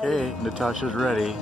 Okay, Natasha's ready.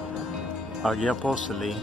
Agios Apostoli.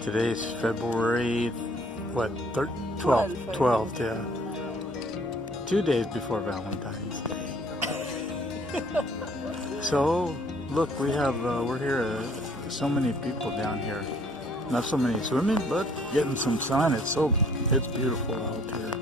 Today's February, what, thir- 12th? 12th, yeah. Two days before Valentine's Day. so, look, we have, uh, we're here, uh, so many people down here. Not so many swimming, but getting some sun. It's so, it's beautiful out here.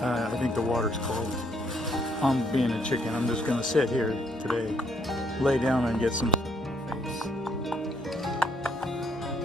Uh, I think the water's cold. I'm being a chicken. I'm just gonna sit here today, lay down and get some.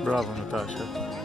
Bravo, Natasha.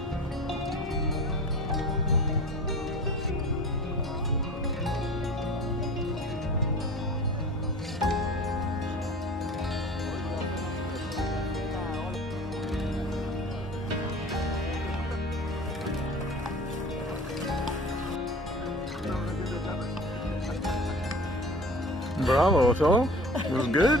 Bravo, so it was good.